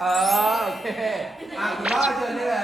เออโอเคอะคุณพ่อเชิญนี่เลย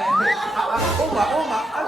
อุ้มหรออุ้มหรอโอ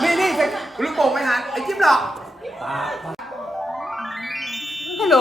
เคนี่นี่เป็นลูกโป่งไม่หันไอ้จิ๊บหรอกฮัลโหล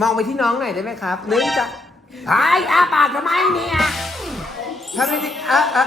มองไปที่น้องหน่อยได้ไหมครับนึกจากไอ้อาปากทำไมเนี่ยทำไมอะอะ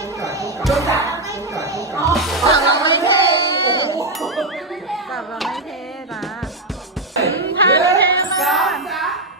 ต้องจับต้องเราไม่เท่จับเราไม่เทนะพาเทมาก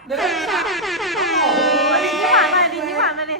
หนึ่งสามโอ้โหดินที่ผ่านมาดินที่ผ่านมาดิ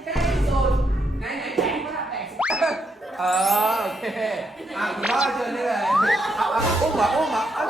เออโอเคอะคุณพ่อเชิญได้เลยเอาเอาอุ้มเหรออุ้มเหรอโอเ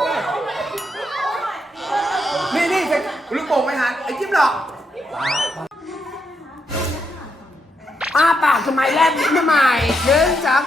คนี่นี่ลูกโป่งไปหาไอ้จิ๊บหรอก อ้าปากทำไมแลบลิ้นทำไมหนึ่งสาม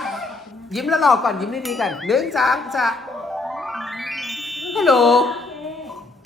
ยิ้มแล้วหลอกก่อนยิ้มดีๆกันหนึ่งสามจะฮัลโหล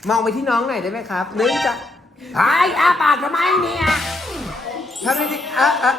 มองไปที่น้องหน่อยได้ไหมครับหนึ่งจะหายอ้าปากทำไมเนี่ยทำไมดิอะอะ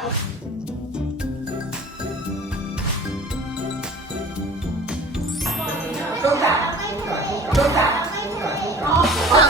ต้องจับต้องจับจับเรา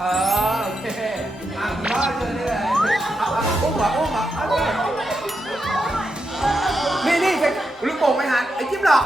เออโอเคอะคุณพ่อเชิญได้เลยเอาเอาอุ้มเหรออุ้มเหรอโอเคนี่นี่ใส่ลูกโป่งไปหาไอ้จิ๊บหรอก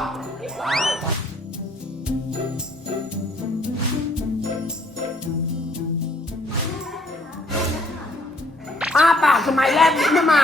อ้าปากทำไมแลบลิ้นทำไม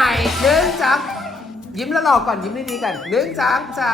หนึ่งสามยิ้มแล้วหลอกก่อนยิ้มดีๆกันหนึ่งสามจะ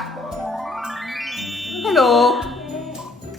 ฮัลโหล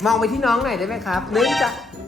มองไปที่น้องหน่อยได้ไหมครับนึกจะหายอาปาก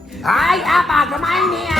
ทำไมเนี่ย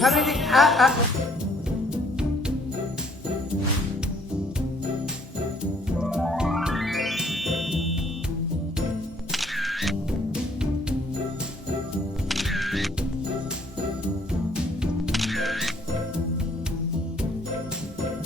ทำไมดิอะอะ